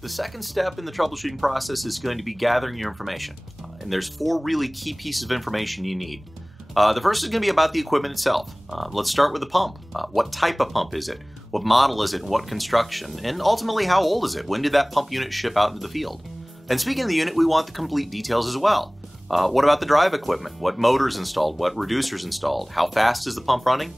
The second step in the troubleshooting process is going to be gathering your information. Uh, and there's four really key pieces of information you need. Uh, the first is going to be about the equipment itself. Uh, let's start with the pump. Uh, what type of pump is it? What model is it? What construction? And ultimately, how old is it? When did that pump unit ship out into the field? And speaking of the unit, we want the complete details as well. Uh, what about the drive equipment? What motors installed? What reducers installed? How fast is the pump running?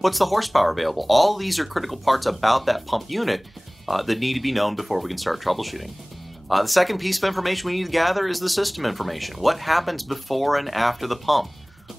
What's the horsepower available? All these are critical parts about that pump unit uh, that need to be known before we can start troubleshooting. Uh, the second piece of information we need to gather is the system information. What happens before and after the pump?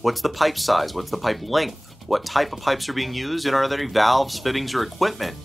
What's the pipe size? What's the pipe length? What type of pipes are being used? And are there any valves, fittings, or equipment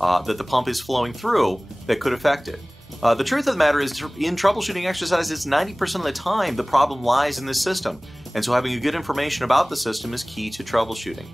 uh, that the pump is flowing through that could affect it? Uh, the truth of the matter is, in troubleshooting exercises, 90% of the time the problem lies in this system, and so having good information about the system is key to troubleshooting.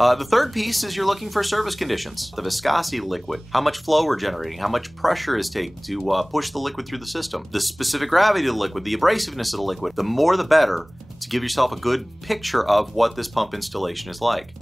Uh, the third piece is you're looking for service conditions. The viscosity liquid, how much flow we're generating, how much pressure is taken to uh, push the liquid through the system, the specific gravity of the liquid, the abrasiveness of the liquid. The more the better to give yourself a good picture of what this pump installation is like.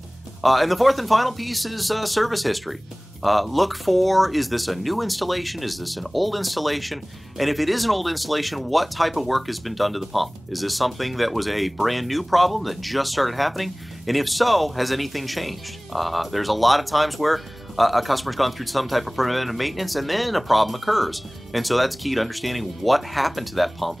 Uh, and the fourth and final piece is uh, service history. Uh, look for is this a new installation? Is this an old installation? And if it is an old installation, what type of work has been done to the pump? Is this something that was a brand new problem that just started happening? And if so, has anything changed? Uh, there's a lot of times where uh, a customer's gone through some type of preventive maintenance and then a problem occurs. And so that's key to understanding what happened to that pump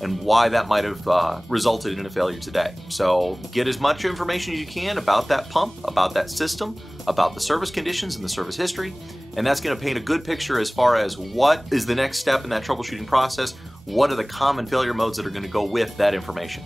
and why that might have uh, resulted in a failure today. So get as much information as you can about that pump, about that system, about the service conditions and the service history, and that's going to paint a good picture as far as what is the next step in that troubleshooting process, what are the common failure modes that are going to go with that information.